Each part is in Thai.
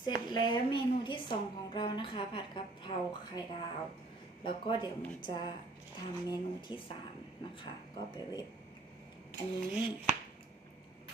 เสร็จแล้วเมนูที่สองของเรานะคะ ผัดกะเพราไข่ดาว แล้วก็เดี๋ยวมันจะทำเมนูที่สามนะคะ ก็ไปเวฟอันนี้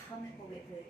เข้าไมโครเวฟเลย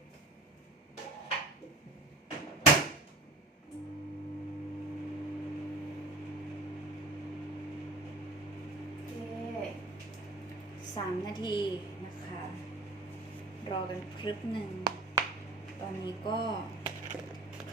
โอเคสามนาทีนะคะ รอกันครึบหนึ่ง ตอนนี้ก็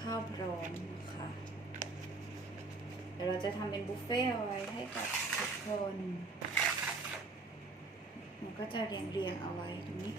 ข้าวพร้อมนะคะเดี๋ยวเราจะทำเป็นบุฟเฟ่เอาไว้ให้กับทุกคนมันก็จะเรียงเรียงเอาไว้ตรงนี้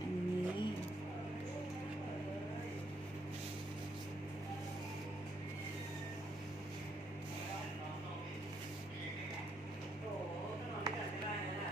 อันนี้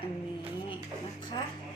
อันนี้นะคะ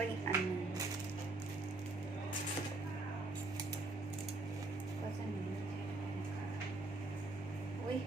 แล้วก็อีกอันหนึงก็จะมีนะคะอุ้ย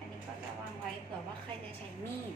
อันนี้ก็ จะวางไว้เผื่อว่าใครจะใช้มีด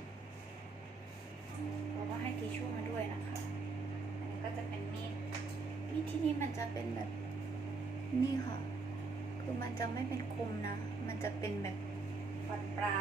เราะว่าให้ทิชชู่มาด้วยนะคะ อันนี้ก็จะเป็นมีด มีดที่นี่มันจะเป็นแบบนี่ค่ะ คือมันจะไม่เป็นคมนะ มันจะเป็นแบบฟันปลา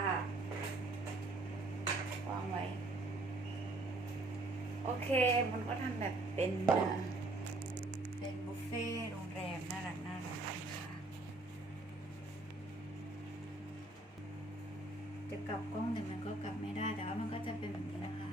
วางไว้ โอเค มันก็ทำแบบเป็นเอ่ จะกลับกล้องแต่มันก็กลับไม่ได้แต่ว่ามันก็จะเป็นแบบนี้นะคะ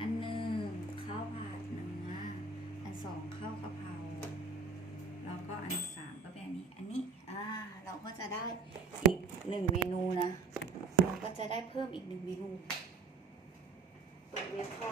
อันหนึ่งข้าวผัดเนื้ออันสองข้าวกะเพราแล้วก็อันสามก็เป็นอันนี้อันนี้อ่าเราก็จะได้อีกหนึ่งเมนูนะเราก็จะได้เพิ่มอีกหนึ่งเมนูเปิดเว็บก็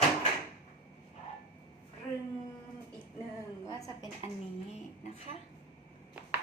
รึงอีกหนึ่งว่าจะเป็นอันนี้นะคะ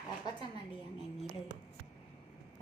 เราก็จะมาเรียงอย่างนี้เลย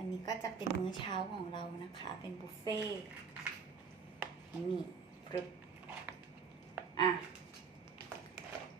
วันนี้ก็จะเป็นมื้อเช้าของเรานะคะ เป็นบุฟเฟ่ต์นี่กรึบอะ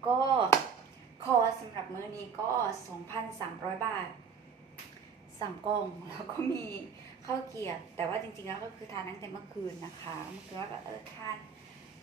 ก็คอสำหรับมื้อนี้ก็ 2,300 บาทสามกล่องแล้วก็มีข้าวเกียบ แต่ว่าจริงๆแล้วก็คือทานตั้งแต่เมื่อคืนนะคะเมื่อคืนว่าแบบเออทาน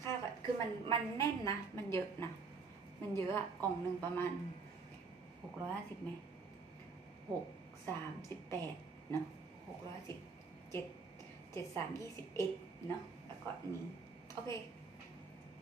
ข้าวคือมันมันแน่นนะ มันเยอะนะมันเยอะอะกล่องหนึ่งประมาณหกร้อยห้าสิบไหมหกสามสิบแปด เนาะหกร้อยสิบเจ็ดเจ็ดสามยี่สิบเอ็ดเนาะแล้วก็อันนี้โอเค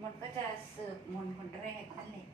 มันก็จะเสิร์ฟมนคนแรกนั่นแหละ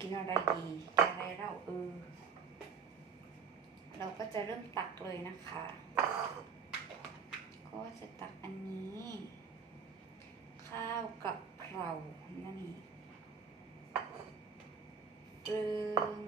กินอะไรดีกินอะไรเราเออ เราก็จะเริ่มตักเลยนะคะ ก็จะตักอันนี้ ข้าวกับเพรานั่นเองปรึง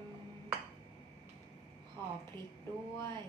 ขอ พริกด้วย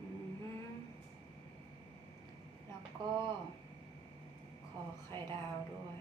อือฮึแล้วก็ ขอไข่ดาวด้วย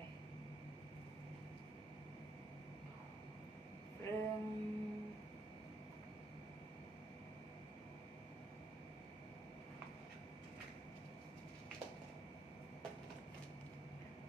ปรึง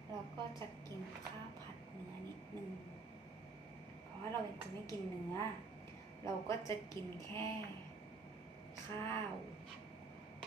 แล้วก็จะกินข้าวผัดเนื้อนิดนึง ราะว่าเราเป็นคนไม่กินเนื้อ เราก็จะกินแค่ข้าว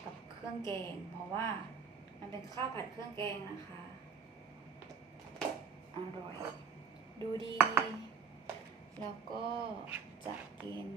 กับเครื่องแกง เพราะว่ามันเป็นข้าวผัดเครื่องแกงนะคะ อร่อย ดูดี แล้วก็จะกิน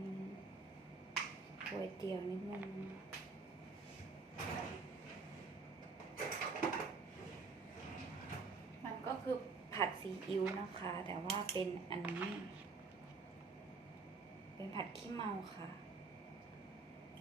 ก๋วยเตี๋ยวนิดนึงมันก็คือผผัดซีอิ๊วนะคะ แต่ว่าเป็นอันนี้ เป็นผัดขี้เมาค่ะ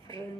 ปรึง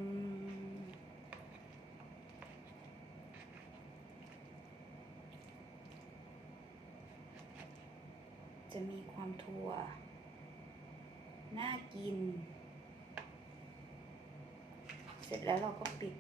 จะมีความทั่ว น่ากิน เสร็จแล้วเราก็ปิด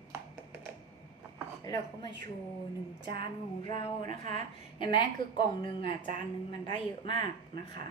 แล้วเราก็มาโชว์หนึ่งจานของเรานะคะ เห็นไหมคือกล่องหนึ่งอะ จานหนึ่งมันได้เยอะมากนะคะ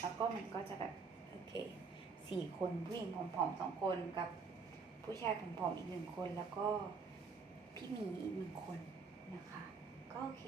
แล้วก็มันก็จะแบบ โอเคสี่คนผู้หญิงผอมๆสองคนกับผู้ชายผอมๆอีกหนึ่งคนแล้วก็พี่หมีอีกหนึ่งคนนะคะ ก็โอเค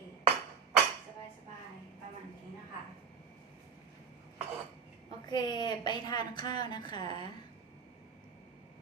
สบายๆประมาณนี้นะคะ โอเค ไปทานข้าวนะคะ